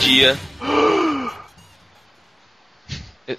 dia.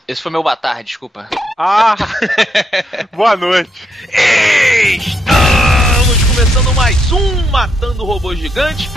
Esse foi meu batar, desculpa. Ah! Boa noite. Estamos começando mais um Matando Robô Gigante.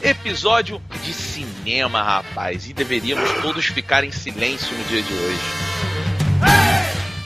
Episódio de cinema, rapaz. E deveríamos todos ficar em silêncio no dia de hoje.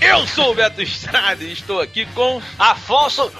Eu sou o Beto Estrada e estou aqui com Afonso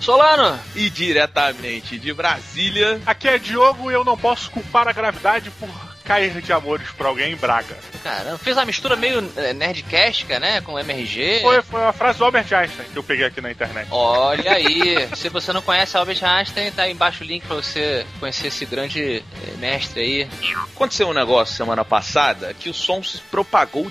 Solano. e diretamente de Brasília. Aqui é Diogo e eu não posso culpar a gravidade por cair de amores por alguém em Braga. Caramba, fez uma mistura meio eh, nerdcastica, né? Com MRG. Foi, foi uma frase do Albert Einstein que eu peguei aqui na internet. Olha aí, se você não conhece Albert Einstein, tá aí embaixo o link pra você conhecer esse grande eh, mestre aí. Aconteceu um negócio semana passada que o som se propagou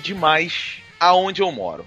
demais aonde eu moro.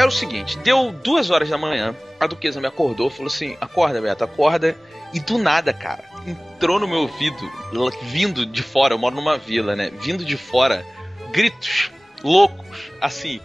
Era o seguinte, deu duas horas da manhã, a duquesa me acordou, falou assim, acorda Beto, acorda, e do nada, cara, entrou no meu ouvido, vindo de fora, eu moro numa vila, né, vindo de fora, gritos loucos, assim,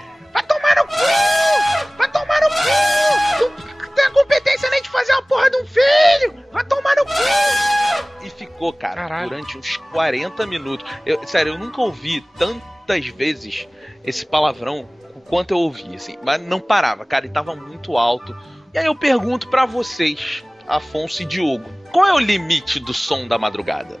vai tomar no cu, vai tomar no cu, tu tem a competência nem de fazer a porra de um filho, vai tomar no cu. E ficou, cara, Caralho. durante uns 40 minutos. Eu, sério, eu nunca ouvi tantas vezes esse palavrão quanto eu ouvi, assim. Mas não parava, cara, e tava muito alto. E aí eu pergunto pra vocês, Afonso e Diogo, qual é o limite do som da madrugada?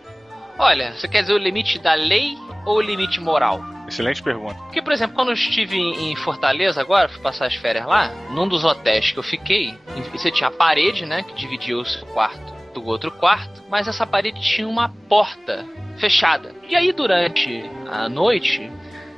Olha, você quer dizer o limite da lei ou o limite moral? Excelente pergunta. Porque, por exemplo, quando eu estive em em Fortaleza agora, fui passar as férias lá, num dos hotéis que eu fiquei, você tinha a parede, né, que dividia o seu quarto do outro quarto, mas essa parede tinha uma porta fechada. E aí, durante a noite,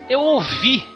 eu ouvi.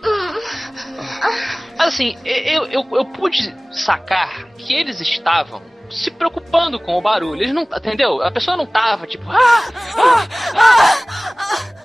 Assim, eu, eu, eu pude sacar que eles estavam se preocupando com o barulho. Eles não. Entendeu? A pessoa não tava tipo. Ah, ah,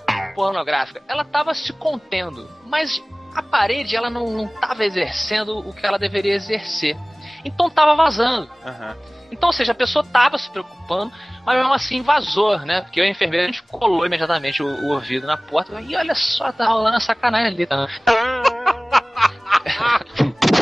ah, pornográfica. Ela tava se contendo. Mas a parede, ela não, não tava exercendo o que ela deveria exercer. Então tava vazando. Aham. Então, ou seja, a pessoa tava se preocupando, mas mesmo assim vazou, né? Porque a enfermeira a gente colou imediatamente o, o ouvido na porta. E olha só, tá rolando a sacanagem ali. Tá?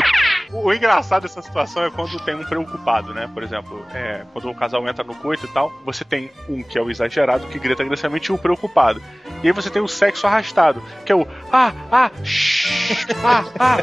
O, o engraçado dessa situação é quando tem um preocupado, né? Por exemplo, é, quando um casal entra no coito e tal, você tem um que é o exagerado, que grita agressivamente, e o preocupado. E aí você tem o sexo arrastado, que é o ah, ah, shh, ah, ah,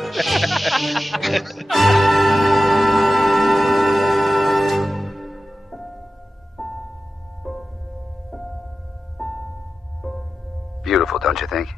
Beautiful, don't you think?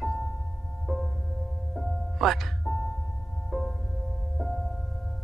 What?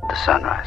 The sunrise.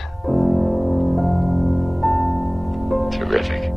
Terrific.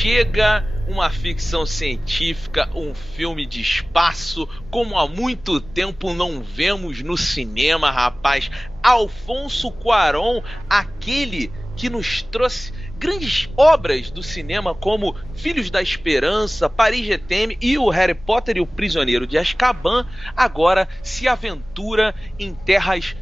Chega uma ficção científica, um filme de espaço, como há muito tempo não vemos no cinema, rapaz. Alfonso Cuarón, aquele que nos trouxe grandes obras do cinema como Filhos da Esperança, Paris GTM e o Harry Potter e o Prisioneiro de Azkaban, agora se aventura em terras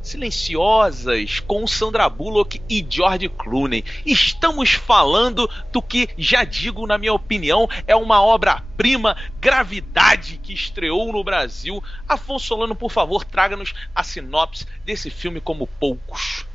silenciosas com Sandra Bullock e George Clooney. Estamos falando do que, já digo na minha opinião, é uma obra-prima, Gravidade, que estreou no Brasil. Afonso Solano, por favor, traga-nos a sinopse desse filme como poucos.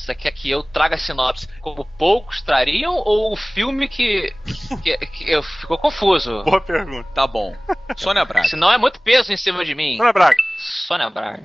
Você quer que eu traga a sinopse como poucos trariam ou o filme que, que, que eu ficou confuso? Boa pergunta. Tá bom. Sônia Braga. Senão é muito peso em cima de mim. Ana Braga. Sônia Braga.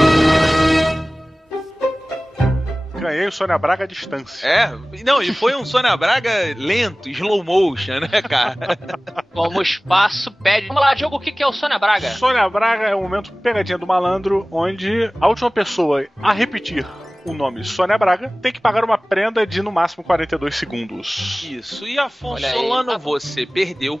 Ganhei o Sônia Braga à distância. É, não, e foi um Sônia Braga lento, slow motion, né, cara? Como o espaço pede. Vamos lá, Diogo, o que que é o Sônia Braga? Sônia Braga é o momento pegadinha do malandro, onde a última pessoa a repetir o nome Sônia Braga tem que pagar uma prenda de no máximo 42 segundos. Isso, e Afonso. Solano, você perdeu.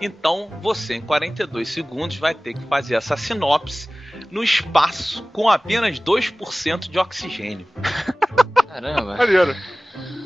Então, você, em 42 segundos, vai ter que fazer essa sinopse no espaço com apenas 2% de oxigênio. Caramba. Maneiro,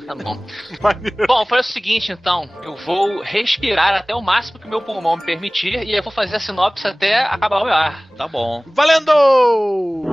Tá bom. maneiro. Bom, foi o seguinte então. Eu vou respirar até o máximo que meu pulmão me permitir e eu vou fazer a sinopse até acabar o meu ar. Tá bom. Valendo!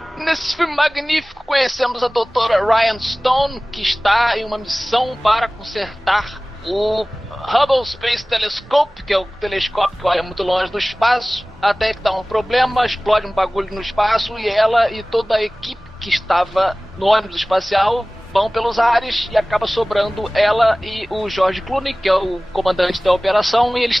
Nesse filme magnífico conhecemos a doutora Ryan Stone, que está em uma missão para consertar o Hubble Space Telescope, que é o telescópio que olha muito longe do espaço, até que dá um problema, explode um bagulho no espaço e ela e toda a equipe que estava no ônibus espacial vão pelos ares e acaba sobrando ela e o George Clooney, que é o comandante da operação, e eles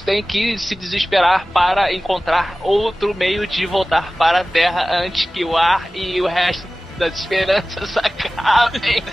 têm que se desesperar para encontrar outro meio de voltar para a Terra antes que o ar e o resto das esperanças acabem.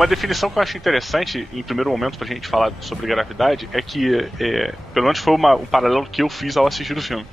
Uma definição que eu acho interessante, em primeiro momento, pra gente falar sobre gravidade, é que, é, pelo menos foi uma- um paralelo que eu fiz ao assistir o filme.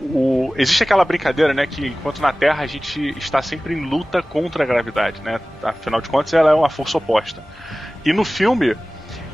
O- existe aquela brincadeira, né, que enquanto na Terra a gente está sempre em luta contra a gravidade, né? Afinal de contas, ela é uma força oposta. E no filme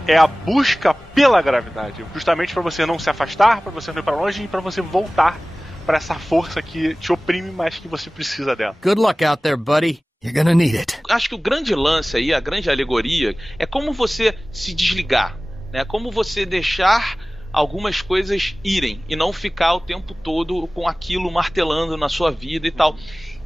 é a busca pela gravidade, justamente para você não se afastar, para você não ir para longe e para você voltar para essa força que te oprime, mas que você precisa dela. Good luck out there, buddy. You're gonna need it. Acho que o grande lance aí, a grande alegoria, é como você se desligar, né? Como você deixar algumas coisas irem e não ficar o tempo todo com aquilo martelando na sua vida e tal.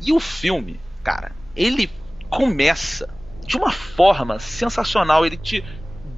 E o filme, cara, ele começa de uma forma sensacional. Ele te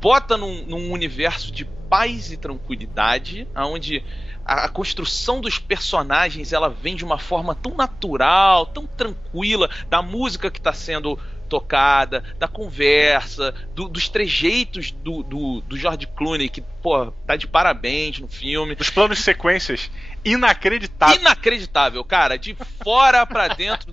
bota num, num universo de paz e tranquilidade, onde a, a construção dos personagens ela vem de uma forma tão natural, tão tranquila, da música que está sendo tocada, da conversa, do- dos trejeitos do, do, do George Clooney, que, pô, tá de parabéns no filme. Dos planos de sequências inacreditáveis. Inacreditável, cara. De fora pra dentro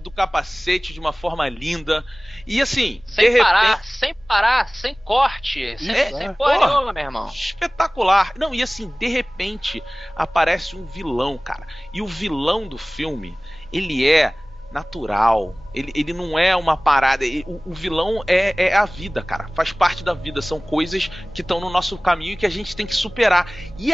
do capacete de uma forma linda. E assim, Sem de parar, repente. sem parar, sem corte, sem, É, sem porra Porra. nenhuma, meu irmão. espetacular. Não, e assim, de repente aparece um vilão, cara. E o vilão do filme, ele é natural. Ele, ele não é uma parada. ele- o, o vilão é, é a vida, cara. Faz parte da vida. São coisas que estão no nosso caminho e que a gente tem que superar. E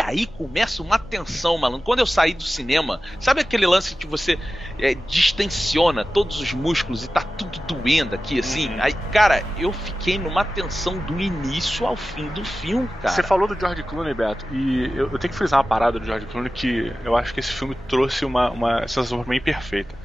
aí começa uma tensão, malandro. Quando eu saí do cinema, sabe aquele lance que você é, distensiona todos os músculos e tá tudo doendo aqui, assim? Uhum. Aí, cara, eu fiquei numa tensão do início ao fim do filme, cara. Você falou do George Clooney, Beto, e eu, eu tenho que frisar uma parada do George Clooney que eu acho que esse filme trouxe uma, uma sensação pra mim perfeita.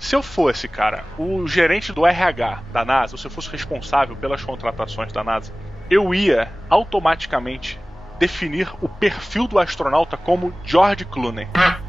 Se eu fosse, cara, o gerente do RH da NASA, ou se eu fosse responsável pelas contratações da NASA, eu ia automaticamente definir o perfil do astronauta como George Clooney.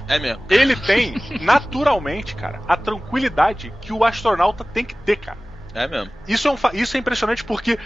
É mesmo. Ele tem, naturalmente, cara, a tranquilidade que o astronauta tem que ter, cara. É mesmo. Isso é, um isso é impressionante porque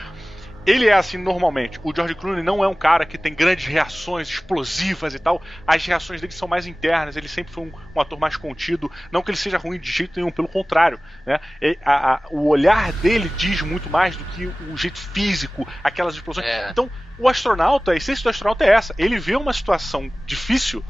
ele é assim normalmente. O George Clooney não é um cara que tem grandes reações explosivas e tal. As reações dele são mais internas. Ele sempre foi um, um ator mais contido. Não que ele seja ruim de jeito nenhum, pelo contrário. Né? E a- a- o olhar dele diz muito mais do que o jeito físico, aquelas explosões. É. Então, o astronauta, a essência do astronauta é essa. Ele vê uma situação difícil.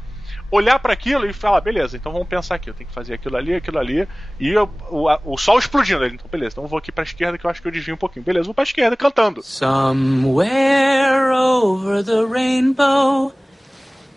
Olhar para aquilo e falar, beleza, então vamos pensar aqui, eu tenho que fazer aquilo ali, aquilo ali, e eu- o, a- o sol explodindo ele. Então, beleza, então eu vou aqui pra esquerda que eu acho que eu desvio um pouquinho. Beleza, vou pra esquerda cantando. Somewhere over the rainbow,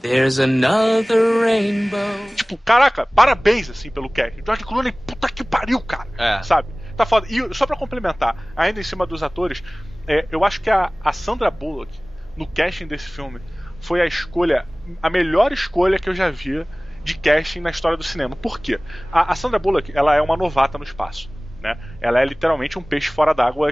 There's another rainbow. Tipo, caraca, parabéns, assim, pelo casting. George Clooney, puta que pariu, cara. É. Sabe? Tá foda. E só pra complementar, ainda em cima dos atores, é, eu acho que a, a Sandra Bullock, no casting desse filme, foi a escolha, a melhor escolha que eu já vi de casting na história do cinema. Por quê? A, a Sandra Bullock, ela é uma novata no espaço. Né? Ela é literalmente um peixe fora d'água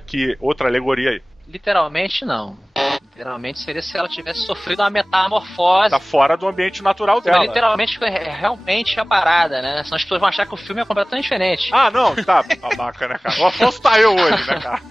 que outra alegoria aí. Literalmente não. Literalmente seria se ela tivesse sofrido uma metamorfose. Tá fora do ambiente natural dela. Mas literalmente é realmente a parada, né? Senão as pessoas vão achar que o filme é completamente diferente. Ah, não, tá, babaca, né, cara? O Afonso tá eu hoje, né, cara?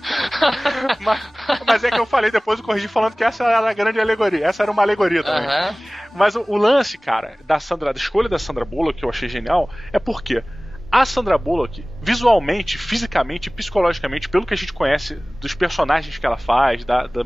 mas, mas é que eu falei depois, eu corrigi falando que essa era a grande alegoria. Essa era uma alegoria também. Aham. Mas o, o lance, cara, da Sandra, da escolha da Sandra Bullock, que eu achei genial, é porque a Sandra Bullock, visualmente, fisicamente psicologicamente, pelo que a gente conhece dos personagens que ela faz, da, da,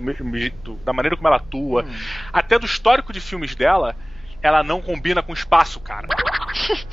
do- da maneira como ela atua, até do histórico de filmes dela, ela não combina com espaço, cara.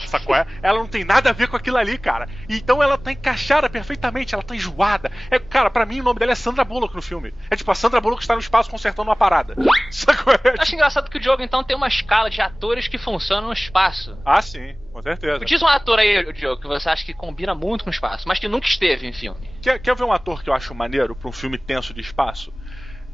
Sacou? É? Ela não tem nada a ver com aquilo ali, cara. Então ela tá encaixada perfeitamente, ela tá enjoada. É, cara, pra mim o nome dela é Sandra Bullock no filme. É tipo, a Sandra Bullock está no espaço consertando uma parada. Sacou? É, Eu acho engraçado que o Diogo então tem uma escala de atores que funcionam no espaço. Ah, sim, com certeza. Diz um ator aí, Diogo, que você acha que combina muito com o espaço, mas que nunca esteve em filme. Quer, quer ver um ator que eu acho maneiro pra um filme tenso de espaço?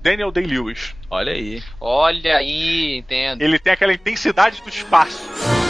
Daniel Day-Lewis. Olha aí. Olha aí, entendo. Ele tem aquela intensidade do espaço.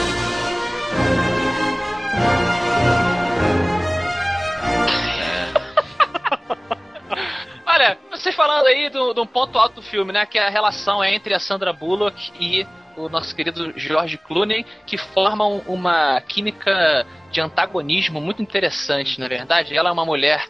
Olha, vocês falando aí do- de um ponto alto do filme, né? Que é a relação entre a Sandra Bullock e o nosso querido George Clooney, que formam uma química de antagonismo muito interessante, na verdade. Ela é uma mulher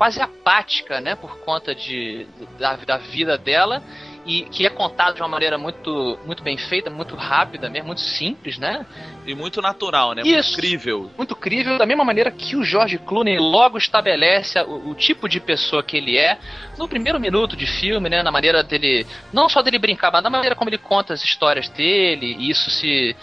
quase apática, né? Por conta de, da, da vida dela. E que é contado de uma maneira muito, muito bem feita, muito rápida mesmo, muito simples, né? E muito natural, né? Isso. Muito incrível. muito crível, da mesma maneira que o George Clooney logo estabelece o, o tipo de pessoa que ele é no primeiro minuto de filme, né? Na maneira dele, não só dele brincar, mas na maneira como ele conta as histórias dele, e isso se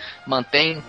mantém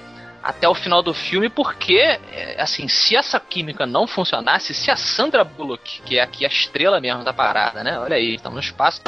até o final do filme, porque, é, assim, se essa química não funcionasse, se a Sandra Bullock, que é aqui a estrela mesmo da parada, né? Olha aí, estamos no espaço,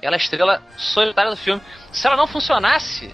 ela é a estrela solitária do filme. Se ela não funcionasse,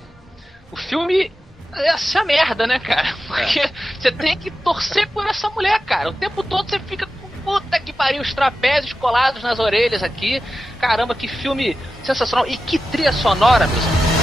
o filme ia ser a merda, né, cara? Porque você tem que torcer por essa mulher, cara. O tempo todo você fica com puta que pariu, os trapézios colados nas orelhas aqui. Caramba, que filme sensacional. E que trilha sonora, meus amigos.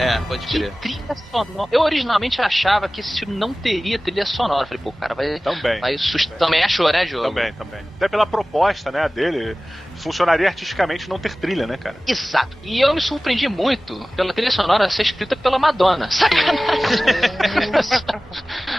É, pode Que crer. trilha sonora. Eu originalmente achava que esse filme não teria trilha sonora. Falei, pô, cara, vai. Também. vai sus- Também achou, né, Diogo? Também, também. Até pela proposta, né, dele, funcionaria artisticamente não ter trilha, né, cara? Exato. E eu me surpreendi muito pela trilha sonora ser escrita pela Madonna. Sacanagem.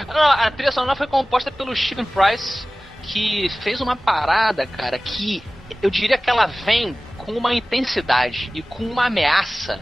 Não, a trilha sonora foi composta pelo Steven Price, que fez uma parada, cara, que eu diria que ela vem com uma intensidade e com uma ameaça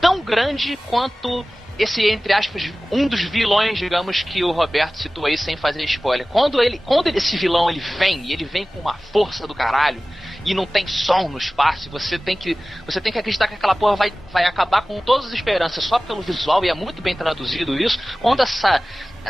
tão grande quanto esse, entre aspas, um dos vilões, digamos, que o Roberto citou aí sem fazer spoiler. Quando ele, quando ele- esse vilão ele vem, e ele vem com uma força do caralho, e não tem som no espaço, você tem que, você tem que acreditar que aquela porra vai, vai acabar com todas as esperanças só pelo visual, e é muito bem traduzido isso. Quando essa,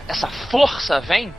essa força vem,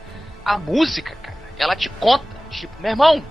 a música, cara, ela te conta, tipo, meu irmão,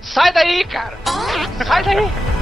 sai daí, cara! Sai daí!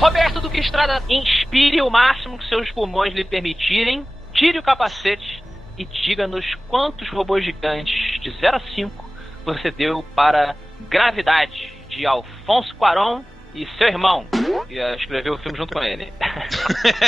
Roberto Duque Estrada, inspire o máximo que seus pulmões lhe permitirem, tire o capacete e diga-nos quantos robôs gigantes de 0 a 5 você deu para Gravidade, de Alfonso Cuarón e seu irmão, que escreveu o filme junto com ele.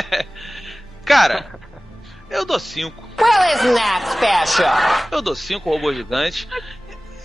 Cara, eu dou 5. Well, isn't that special? Eu dou 5 robôs gigantes.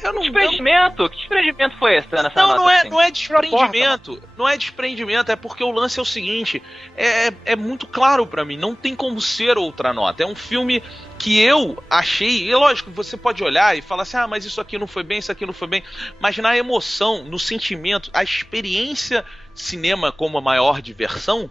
Eu não, eu, desprendimento? Que desprendimento foi esse, nessa Não, não é, assim? não é desprendimento. Não é desprendimento, é porque o lance é o seguinte: é, é muito claro pra mim, não tem como ser outra nota. É um filme que eu achei. E lógico, você pode olhar e falar assim: ah, mas isso aqui não foi bem, isso aqui não foi bem. Mas na emoção, no sentimento, a experiência cinema como a maior diversão,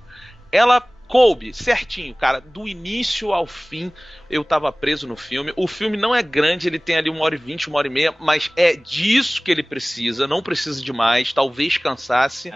ela coube certinho, cara. Do início ao fim, eu tava preso no filme. O filme não é grande, ele tem ali uma hora e vinte, uma hora e meia, mas é disso que ele precisa, não precisa de mais, talvez cansasse.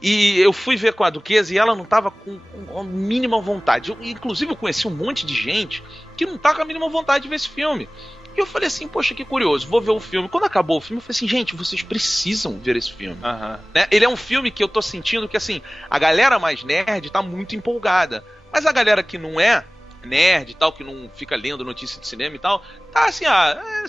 E eu fui ver com a Duquesa e ela não tava com, com a mínima vontade. Eu, inclusive, eu conheci um monte de gente que não tá com a mínima vontade de ver esse filme. E eu falei assim, poxa, que curioso, vou ver o filme. Quando acabou o filme, eu falei assim, gente, vocês precisam ver esse filme. Aham. Né? Ele é um filme que eu tô sentindo que, assim, a galera mais nerd tá muito empolgada. Mas a galera que não é nerd e tal, que não fica lendo notícia de cinema e tal, tá assim, ah, é,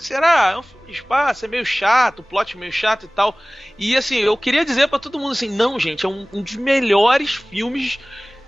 será? É um filme de espaço, é meio chato, o plot meio chato e tal. E assim, eu queria dizer pra todo mundo assim, não, gente, é um, um dos melhores filmes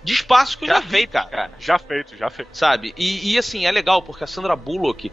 de espaço que eu já, Já vi, feito, cara. cara. Já feito, já feito. Sabe? E, e, assim, é legal, porque a Sandra Bullock.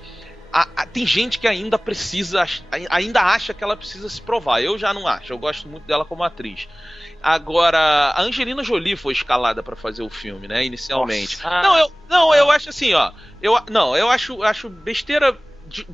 A- a- tem gente que ainda precisa, ainda acha que ela precisa se provar. Eu já não acho. Eu gosto muito dela como atriz. Agora, a Angelina Jolie foi escalada pra fazer o filme, né? Inicialmente. Nossa. Não, eu, não, eu acho assim, ó. Eu, não, eu acho, acho besteira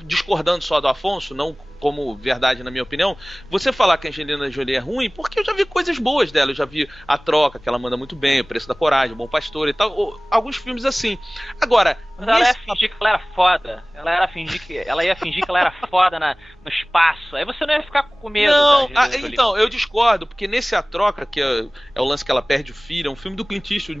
discordando só do Afonso, não como verdade na minha opinião, você falar que a Angelina Jolie é ruim, porque eu já vi coisas boas dela, eu já vi A Troca, que ela manda muito bem, O Preço da Coragem, O Bom Pastor e tal, ou- alguns filmes assim. Agora, Mas ela ia nesse- fingir que ela era foda. Ela, era fingir que, ela ia fingir que ela era foda na, no espaço. Aí você não ia ficar com medo. Não, da ah, então, eu discordo, porque nesse A Troca, que é, é o lance que ela perde o filho, é um filme do Clint Eastwood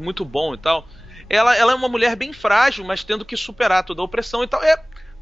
muito bom e tal. Ela, ela é uma mulher bem frágil, mas tendo que superar toda a opressão e tal. É,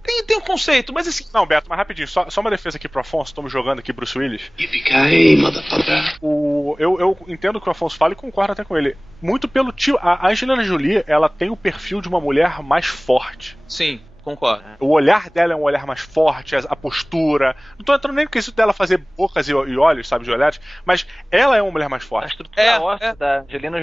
tem, tem um conceito, mas assim. Não, Beto, mas rapidinho, só, só uma defesa aqui pro Afonso, estamos jogando aqui Bruce Willis. Yippee-ki-yay, motherfucker. O, eu, eu entendo o que o Afonso fala e concordo até com ele. Muito pelo tio. A a Angelina Jolie, ela tem o perfil de uma mulher mais forte. Sim, concordo. O olhar dela é um olhar mais forte, a, a postura. Não tô entrando nem no quesito dela fazer bocas e, e olhos, sabe, de olhares, mas ela é uma mulher mais A forte. estrutura É, óssea é. da Angelina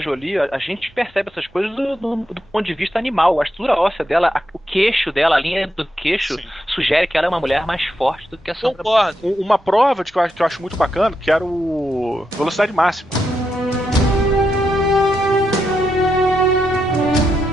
Jolie, a, a gente percebe essas coisas do, do- do ponto de vista animal. A estrutura óssea dela, a- o queixo dela, a linha do queixo, Sim. sugere que ela é uma mulher mais forte do que a Sandra Concordo. Um- Uma prova de que eu, acho, que eu acho muito bacana, que era o Velocidade Máxima.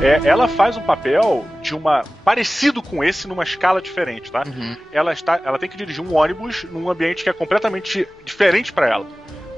É, ela faz um papel de uma parecido com esse numa escala diferente, tá? Ela está, ela tem que dirigir um ônibus num ambiente que é completamente diferente pra ela,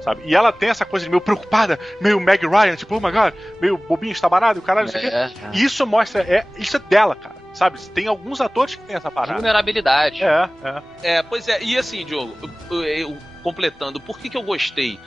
sabe? E ela tem essa coisa de meio preocupada, meio Meg Ryan, tipo, oh my god, meio bobinho, estabanado, e o caralho, isso aqui. É, E isso mostra, é, isso é dela, cara, sabe? Tem alguns atores que tem essa parada. Vulnerabilidade. É, é. É, pois é, e assim, Diogo, eu- eu- eu- completando, por que, que eu gostei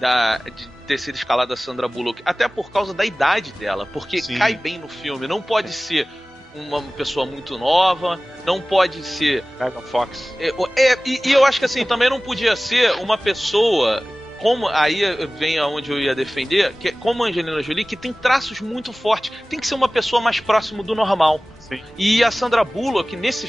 da, de ter sido escalada a Sandra Bullock? Até por causa da idade dela, porque Sim. cai bem no filme. Não pode ser uma pessoa muito nova, não pode ser. Megan Fox. É, é, e, e eu acho que assim, também não podia ser uma pessoa. Como aí vem aonde eu ia defender, que é como a Angelina Jolie, que tem traços muito fortes. Tem que ser uma pessoa mais próximo do normal. Sim. E a Sandra Bullock, nesse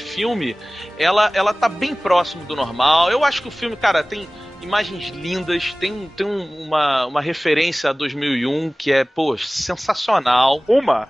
filme, ela, ela tá bem próximo do normal. Eu acho que o filme, cara, tem imagens lindas, tem, tem um- uma, uma referência a 2001 que é, pô, sensacional. Uma?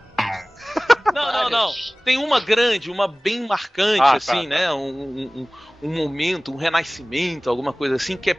Não, não, não. Tem uma grande, uma bem marcante, Ah, tá, assim, tá. né? Um, um, um momento, um renascimento, alguma coisa assim, que é.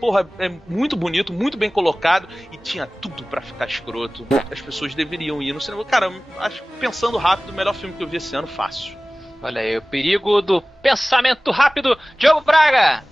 Porra, é muito bonito, muito bem colocado e tinha tudo pra ficar escroto. As pessoas deveriam ir no cinema. Cara, acho, pensando rápido, o melhor filme que eu vi esse ano, fácil. Olha aí, o perigo do pensamento rápido. Diogo Braga,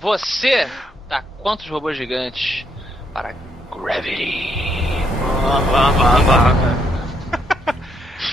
você tá quantos robôs gigantes para Gravity?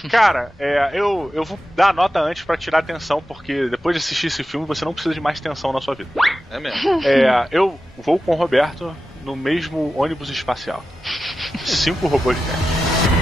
Cara, é, eu, eu vou dar a nota antes pra tirar atenção, porque depois de assistir esse filme você não precisa de mais tensão na sua vida. É mesmo. É, eu vou com o Roberto no mesmo ônibus espacial. Cinco robôs gigantes.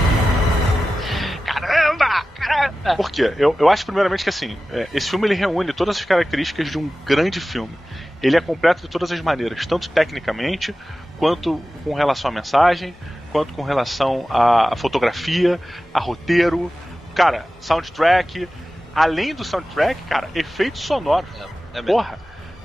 Caramba! Caramba! Por quê? Eu, eu acho primeiramente que assim, é, esse filme ele reúne todas as características de um grande filme. Ele é completo de todas as maneiras, tanto tecnicamente, quanto com relação à mensagem, quanto com relação à, fotografia, a roteiro, cara, soundtrack. Além do soundtrack, cara, efeitos sonoros. É mesmo. Porra!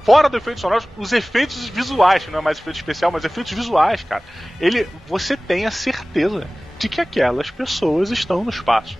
Fora do efeito sonoro, os efeitos visuais, não é mais efeito especial, mas efeitos visuais, cara. Ele, você tem a certeza de que aquelas pessoas estão no espaço.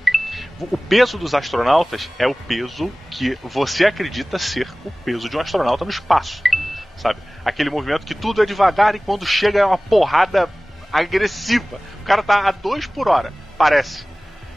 O peso dos astronautas é o peso que você acredita ser o peso de um astronauta no espaço. Sabe? Aquele movimento que tudo é devagar e quando chega é uma porrada agressiva. O cara tá a dois por hora, parece.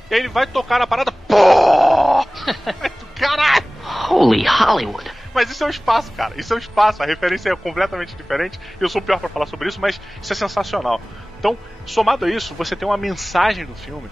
E aí ele vai tocar na parada. Pô! Caralho! Holy Hollywood. Mas isso é o espaço, cara. Isso é o espaço. A referência é completamente diferente. Eu sou o pior pra falar sobre isso, mas isso é sensacional. Então, somado a isso, você tem uma mensagem do filme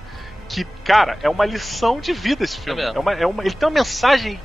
que, cara, é uma lição de vida esse filme. É. É uma, é uma, ele tem uma mensagem.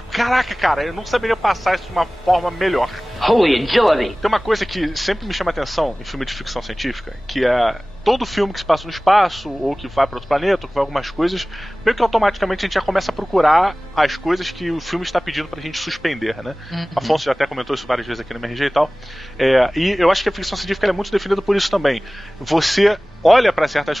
Caraca, cara, eu não saberia passar isso de uma forma melhor. Holy agility. Tem uma coisa que sempre me chama atenção em filme de ficção científica, que é todo filme que se passa no espaço, ou que vai para outro planeta, ou que vai algumas coisas, meio que automaticamente a gente já começa a procurar as coisas que o filme está pedindo pra gente suspender, né? Uhum. Afonso já até comentou isso várias vezes aqui no MRG e tal. É, e eu acho que a ficção científica é muito definida por isso também. Você olha pra certas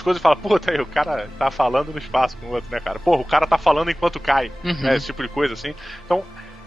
coisas e fala, puta, aí, o cara tá falando no espaço com o outro, né, cara? Porra, o cara tá falando enquanto cai, Uhum. né? Esse tipo de coisa, assim. Então,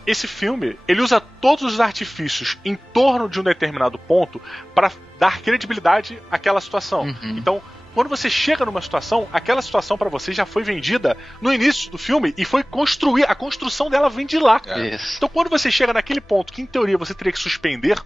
esse filme, ele usa todos os artifícios em torno de um determinado ponto para dar credibilidade àquela situação. Uhum. Então, quando você chega numa situação, aquela situação pra você já foi vendida no início do filme e foi construir, a construção dela vem de lá. É. Então, quando você chega naquele ponto que em teoria você teria que suspender,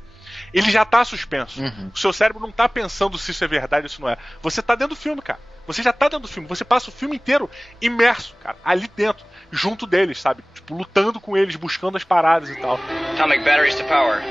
ele já tá suspenso. Uhum. O seu cérebro não tá pensando se isso é verdade ou se não é. Você tá dentro do filme, cara. Você já tá dentro do filme. Você passa o filme inteiro imerso, cara, ali dentro, junto deles, sabe? Tipo, lutando com eles, buscando as paradas e tal. Atomic batteries to power.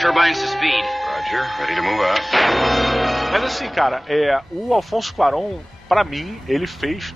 Turbines to speed. Roger. Ready to move out. Mas assim, cara, é, o Alfonso Cuarón, pra mim, ele fez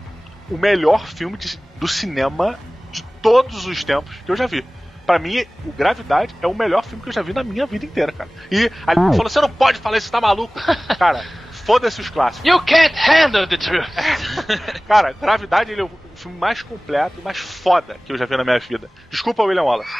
o melhor filme de- do cinema de todos os tempos que eu já vi. Pra mim, o Gravidade é o melhor filme que eu já vi na minha vida inteira, cara. E ali ele falou: você não pode falar isso, você tá maluco. cara, foda-se os clássicos. You can't handle the truth. Cara, Gravidade ele é o filme mais completo, mais foda que eu já vi na minha vida. Desculpa, William Wallace.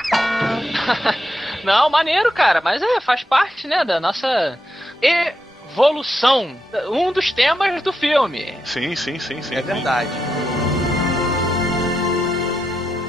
Não, maneiro, cara, mas é, faz parte, né, da nossa evolução. Um dos temas do filme. Sim, sim, sim, sim. É verdade.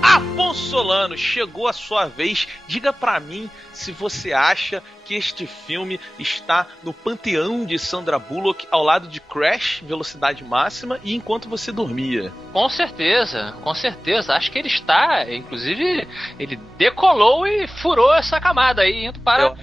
Afonso Solano, chegou a sua vez. Diga pra mim se você acha que este filme está no panteão de Sandra Bullock ao lado de Crash, Velocidade Máxima e Enquanto Você Dormia. Com certeza, com certeza. Acho que ele está, inclusive, ele decolou e furou essa camada aí, indo para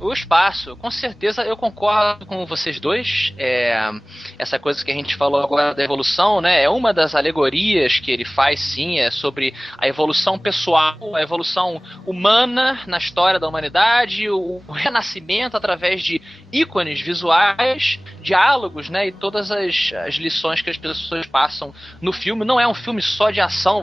o espaço. Com certeza eu concordo com vocês dois. É, essa coisa que a gente falou agora da evolução, né? É uma das alegorias que ele faz, sim, é sobre a evolução pessoal, a evolução humana na história da humanidade, o renascimento através de ícones visuais, diálogos, né? E todas as, as lições que as pessoas passam no filme. Não é um filme só de ação,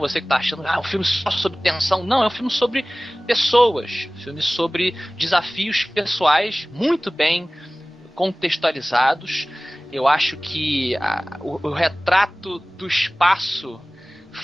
você que tá achando, ah, é um filme só sobre tensão. Não, é um filme sobre pessoas. Filme sobre desafios pessoais muito bem contextualizados. Eu acho que a- o, o retrato do espaço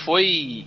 foi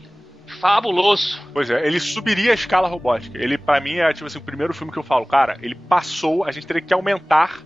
fabuloso. Pois é, ele subiria a escala robótica. Ele, pra mim, é tipo assim, o primeiro filme que eu falo, cara, ele passou, a gente teria que aumentar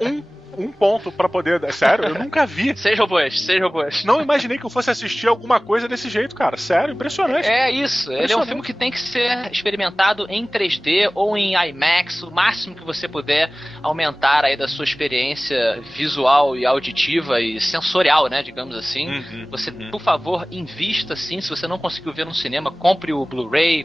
um, um ponto pra poder. é Sério, eu nunca vi. Seis robôs, seis robôs. Não imaginei que eu fosse assistir alguma coisa desse jeito, cara. Sério, impressionante. É isso, ele é um Impressionante. filme que tem que ser experimentado em 3D ou em IMAX, o máximo que você puder aumentar aí da sua experiência visual e auditiva e sensorial, né, digamos assim. Uhum, Você, uhum. por favor, invista sim. Se você não conseguiu ver no cinema, compre o Blu-ray,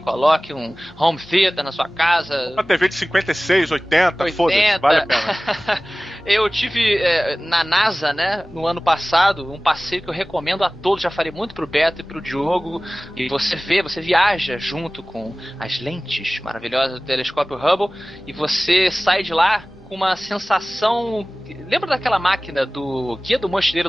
coloque um home theater na sua casa. Uma TV de 56, 80, foda-se, vale a pena. eu tive é, na NASA, né, no ano passado, um passeio que eu recomendo a todos. Já falei muito pro Beto e pro Diogo. E você vê, você viaja junto com as lentes maravilhosas do telescópio Hubble e você sai de lá com uma sensação. Lembra daquela máquina do Guia do Mochileiro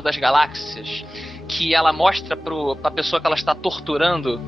das Galáxias? Que ela mostra pro, pra pessoa que ela está torturando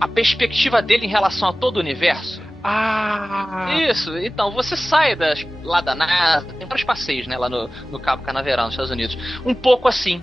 a perspectiva dele em relação a todo o universo. Ah! Isso, então você sai das, lá da NASA, tem vários passeios, né, lá no, no Cabo Canaveral, nos Estados Unidos. Um pouco assim.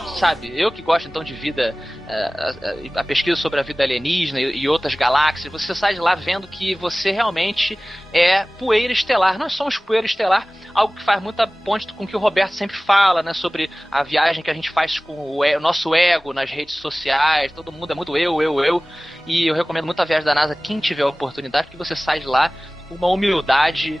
Sabe, eu que gosto então de vida, eh, a, pesquisa sobre a vida alienígena e, outras galáxias, você sai de lá vendo que você realmente é poeira estelar. Nós somos poeira estelar, algo que faz muita ponte com o que o Roberto sempre fala, né, sobre a viagem que a gente faz com o, o nosso ego nas redes sociais, todo mundo é muito eu, eu, eu. E eu recomendo muito a viagem da NASA, quem tiver a oportunidade, que você sai de lá com uma humildade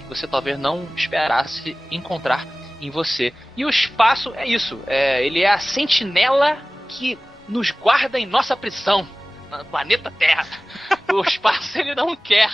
que você talvez não esperasse encontrar em você. E o espaço é isso, é, ele é a sentinela que nos guarda em nossa prisão, no planeta Terra. o espaço ele não quer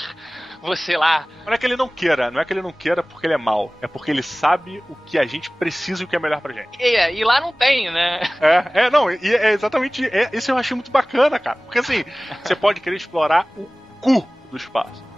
você lá. Não é que ele não queira, não é que ele não queira porque ele é mal, é porque ele sabe o que a gente precisa e o que é melhor pra gente. E, e lá não tem, né? É, é, não, e é exatamente. É, isso eu achei muito bacana, cara. Porque assim, você pode querer explorar o cu do espaço.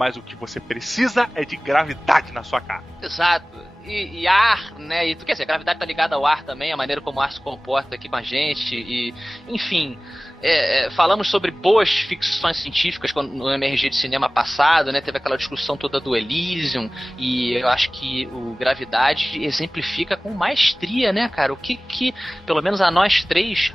Mas o que você precisa é de gravidade na sua cara. Exato. E, e ar, né? E tu quer dizer, a gravidade tá ligada ao ar também, a maneira como o ar se comporta aqui com a gente, e enfim. é, é, falamos sobre boas ficções científicas no MRG de cinema passado, né? Teve aquela discussão toda do Elysium, e eu acho que o Gravidade exemplifica com maestria, né, cara? O que que, pelo menos a nós três,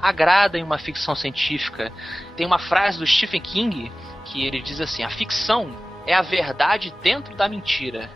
agrada em uma ficção científica. Tem uma frase do Stephen King que ele diz assim: a ficção é a verdade dentro da mentira.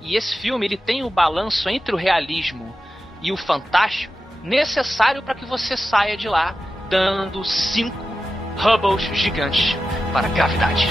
E esse filme ele tem o balanço entre o realismo e o fantástico necessário para que você saia de lá dando cinco Hubbles gigantes para a gravidade.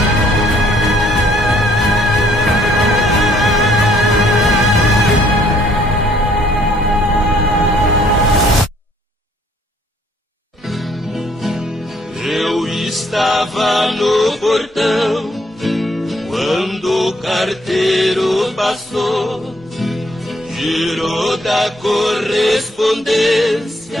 Correspondência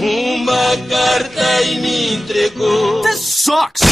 uma carta e me entregou. This sucks!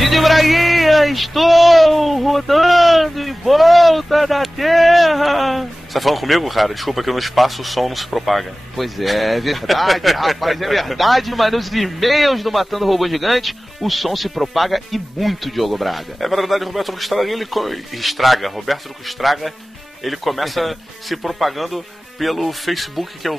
E de Braguinha, estou rodando em volta da Terra. Você tá falando comigo, cara? Desculpa que no espaço o som não se propaga. Pois é, é verdade, rapaz, é verdade, mas nos e-mails do Matando Robô Gigante, o som se propaga e muito, Diogo Braga. É verdade, Roberto Estraga, ele co- estraga, Roberto Luco Estraga, ele começa se propagando pelo Facebook, que é o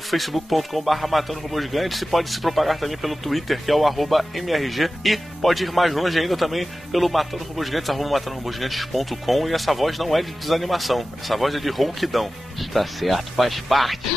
facebook.com.br Matando Robô Gigante. Se pode se propagar também pelo Twitter, que é o arroba MRG. E pode ir mais longe ainda também pelo Matando Robô Gigantes, arroba matandorobogigantes.com. E essa voz não é de desanimação, essa voz é de rouquidão. Tá certo, faz parte.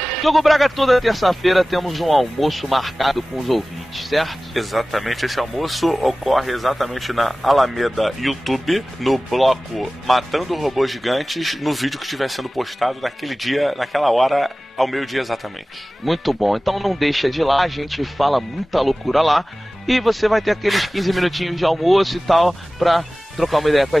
Diogo Braga, toda terça-feira temos um almoço marcado com os ouvintes, certo? Exatamente, esse almoço ocorre exatamente na Alameda YouTube, no bloco Matando Robôs Gigantes, no vídeo que estiver sendo postado naquele dia, naquela hora, ao meio-dia exatamente. Muito bom. Então não deixa de ir lá, a gente fala muita loucura lá. E você vai ter aqueles 15 minutinhos de almoço e tal pra trocar uma ideia com a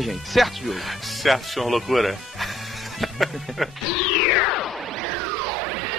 gente, certo, Diogo? Certo, senhor loucura.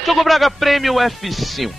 Diogo Braga Prêmio F5.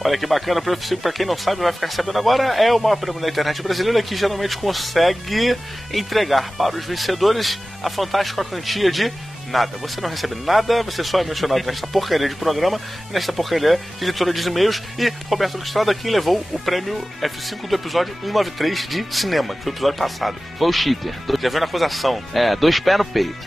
Olha que bacana, o Prêmio F5, pra quem não sabe, vai ficar sabendo agora, é uma prêmio da internet brasileira que geralmente consegue entregar para os vencedores a fantástica quantia de nada. Você não recebe nada, você só é mencionado nesta porcaria de programa, nesta porcaria de leitura de e-mails. E Roberto Estrada, quem levou o prêmio F5 do episódio 193 de cinema, que foi o episódio passado. Foi o cheater. Já veio na acusação. É, dois pés no peito.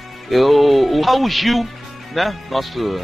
Eu, o Raul Gil, né? Nosso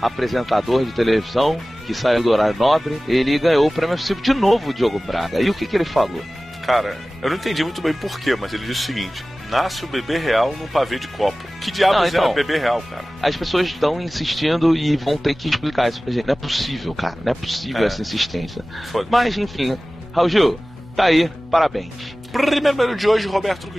apresentador de televisão, que saiu do horário nobre, ele ganhou o prêmio F5 de novo, Diogo Braga. E o que, que ele falou? Cara, eu não entendi muito bem porquê, mas ele disse o seguinte: nasce o bebê real num pavê de copo. Que diabos Não, então- era bebê real, cara? As pessoas estão insistindo e vão ter que explicar isso pra gente. Não é possível, cara. Não é possível É. essa insistência. Mas, enfim, Raul Gil, tá aí, parabéns. Primeiro número de hoje, Roberto Truco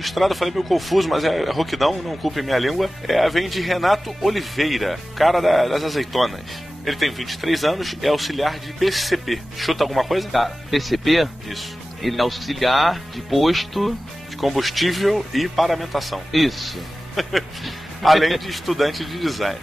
Estrada, falei meio confuso, mas é roquidão, não culpe minha língua. É, vem de Renato Oliveira, cara da- das azeitonas. Ele tem 23 anos, é auxiliar de PCP. Chuta alguma coisa? Cara, PCP, Isso. ele é auxiliar de posto. De combustível e paramentação. Isso. Além de estudante de design.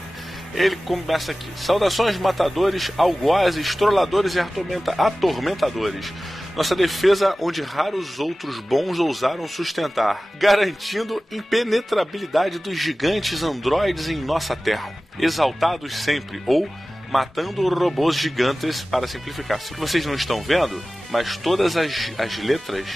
Ele começa aqui. Saudações matadores, algozes, trolladores e atormenta- atormentadores. Nossa defesa onde raros outros bons ousaram sustentar, garantindo impenetrabilidade dos gigantes androides em nossa terra. Exaltados sempre, ou matando robôs gigantes, para simplificar. Se vocês não estão vendo, mas todas as, as letras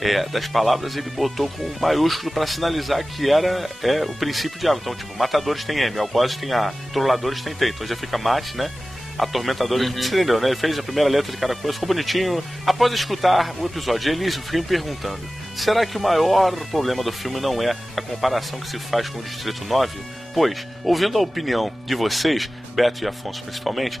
é, das palavras ele botou com maiúsculo para sinalizar que era é, o princípio de algo. Então, tipo, matadores tem M, algozes tem A, trolladores tem T. Então já fica mate, né? Atormentadores, você entendeu, né? Ele fez a primeira letra de cada coisa, ficou bonitinho. Após escutar o episódio de Elise, eu fiquei me perguntando: será que o maior problema do filme não é a comparação que se faz com o Distrito 9? Pois, ouvindo a opinião de vocês, Beto e Afonso principalmente,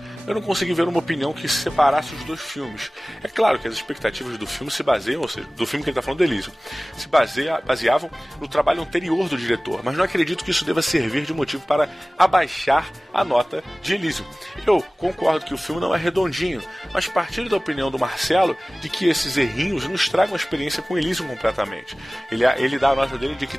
eu não consegui ver uma opinião que separasse os dois filmes. É claro que as expectativas do filme se baseiam, ou seja, do filme que ele está falando do se baseia, baseavam no trabalho anterior do diretor, mas não acredito que isso deva servir de motivo para abaixar a nota de Elysium. Eu concordo que o filme não é redondinho, mas partilho da opinião do Marcelo de que esses errinhos não estragam a experiência com Elysium completamente. Ele, ele dá a nota dele de que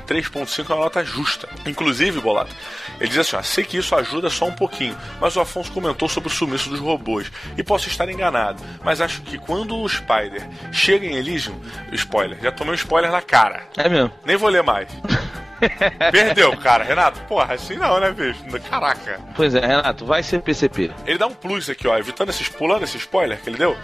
3.5 é uma nota justa. Inclusive, Bolato, ele diz assim, ó, sei que isso ajuda só um pouquinho, mas o Afonso comentou sobre o sumiço dos robôs, e posso estar enganado, mas acho que quando o Spider chega em Elysium, spoiler, já tomei um spoiler na cara. É mesmo. Nem vou ler mais. Perdeu, cara. Renato, porra, assim não, né, bicho? Caraca. Pois é, Renato, vai ser PCP. Ele dá um plus aqui, ó, evitando esses, pulando esse spoiler que ele deu,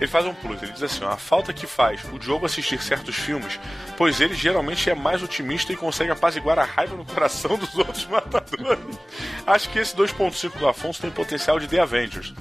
ele faz um plus. Ele diz assim, ó, a falta que faz o Diogo assistir certos filmes, pois ele geralmente é mais otimista e consegue apaziguar a raiva no coração dos outros matadores. Acho que esse 2.5 do Afonso tem potencial de The Avengers.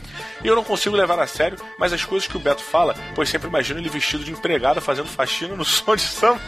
E eu não consigo levar a sério, mas as coisas que o Beto fala, pois sempre imagino ele vestido de empregado fazendo faxina no som de samba.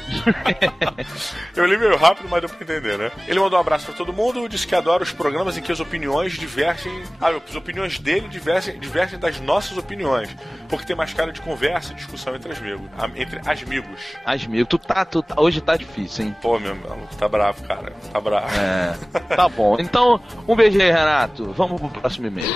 eu li meio rápido, mas deu pra entender, né? Ele mandou um abraço pra todo mundo, disse que adora os programas em que as opiniões divergem. Ah, as opiniões dele divergem, divergem das nossas opiniões. Porque tem mais cara de conversa e discussão entre amigos. Entre amigos. Asmiro, tu tá, tu tá, hoje tá difícil, hein? Pô, meu maluco, tá bravo, cara. Tá bravo. É, tá bom. Então, um beijo aí, Renato. Vamos pro próximo e-mail.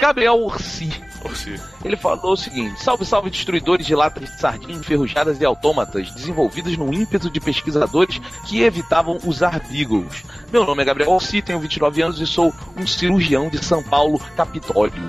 Gabriel Ursi. Ele falou o seguinte: Salve, salve, destruidores de latas de sardinha enferrujadas e autômatas, desenvolvidos no ímpeto de pesquisadores que evitavam usar Beagles. Meu nome é Gabriel Ursi, tenho 29 anos e sou um cirurgião de São Paulo, Capitólio.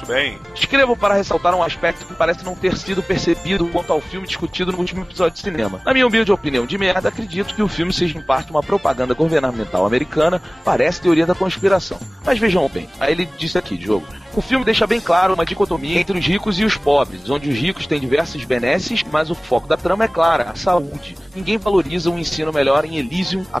Muito bem. Escrevo para ressaltar um aspecto que parece não ter sido percebido quanto ao filme discutido no último episódio de cinema. Na minha humilde opinião de merda, acredito que o filme seja em parte uma propaganda governamental americana, parece teoria da conspiração. Mas vejam bem, aí ele disse aqui, Diogo. O filme deixa bem claro uma dicotomia entre os ricos e os pobres, onde os ricos têm diversas benesses, mas o foco da trama é clara, a saúde. Ninguém valoriza um ensino melhor em Elysium, a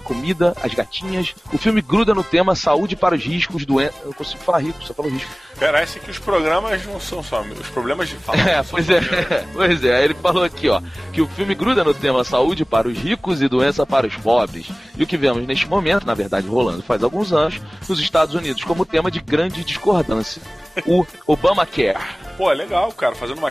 comida, as gatinhas. O filme gruda no tema saúde para os riscos, doenças. Eu consigo falar rico, só falo risco. Parece que os programas não são só os problemas de fala. É, pois é, pois é. Ele falou aqui, ó, que o filme gruda no tema saúde para os ricos e doença para os pobres. E o que vemos neste momento, na verdade, rolando faz alguns anos, nos Estados Unidos, como tema de grande discordância. O Obamacare. Pô, é legal, cara, fazendo uma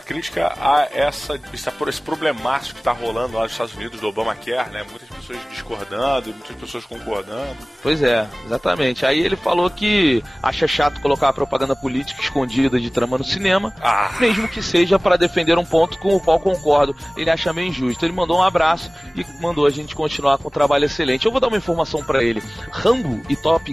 crítica a essa, esse, esse problemaço que tá rolando lá nos Estados Unidos do Obamacare, né? Muitas pessoas discordando, muitas pessoas concordando. Pois é, exatamente. Aí ele falou que acha chato colocar a propaganda política escondida de trama no cinema, Ah. mesmo que seja para defender um ponto com o qual concordo. Ele acha meio injusto. Ele mandou um abraço e mandou a gente continuar com o trabalho excelente. Eu vou dar uma informação para ele. Rambo e Top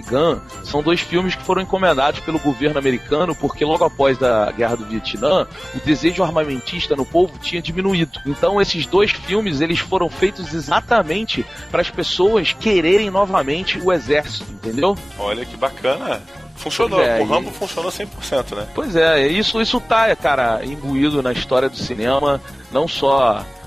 Gun são dois filmes que foram encomendados pelo governo americano porque logo após a Guerra do Vietnã, o desejo armamentista no povo tinha diminuído. Então esses dois filmes eles foram feitos exatamente para as pessoas quererem novamente o exército, entendeu? Olha que bacana. Funcionou, é, o Rambo e- funcionou 100%, né? Pois é, isso, isso tá, cara, imbuído na história do cinema, não só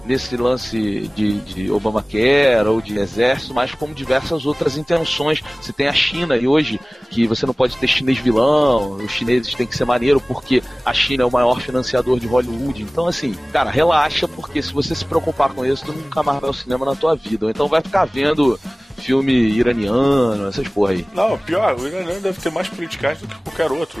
nesse lance de, de Obamacare ou de exército, mas como diversas outras intenções. Você tem a China e hoje que você não pode ter chinês vilão, os chineses têm que ser maneiro porque a China é o maior financiador de Hollywood. Então, assim, cara, relaxa, porque se você se preocupar com isso, tu nunca mais vai ao cinema na tua vida. Ou então vai ficar vendo filme iraniano, essas porra aí. Não, pior, o iraniano deve ter mais politicagem do que qualquer outro.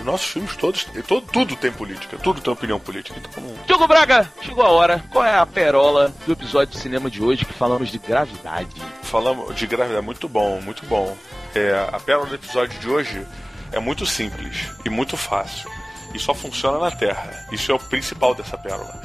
Os nossos filmes todos, todo, tudo tem política, tudo tem opinião política. Então, Diogo Braga, chegou a hora. Qual é a perola do episódio de cinema de hoje que falamos de gravidade? falamos de gravidade, muito bom, muito bom. É, a pérola do episódio de hoje é muito simples e muito fácil. E só funciona na Terra. Isso é o principal dessa pérola.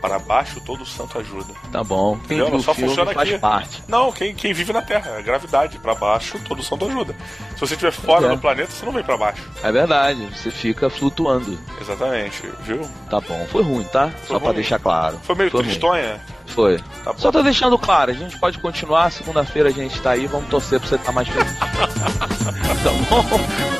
Para baixo todo santo ajuda. Tá bom. Quem Entendeu? Só funciona faz aqui. parte. Não, quem, quem vive na Terra, a gravidade, para baixo todo santo ajuda. Se você estiver fora é. do planeta, você não vem para baixo. É verdade, você fica flutuando. Exatamente, viu? Tá bom. Foi ruim, tá? Só pra ruim. deixar claro. Foi meio ruim. tristonha? Foi. Tá. Só tô deixando claro, a gente pode continuar. Segunda-feira a gente tá aí, vamos torcer pra você estar mais feliz. tá bom?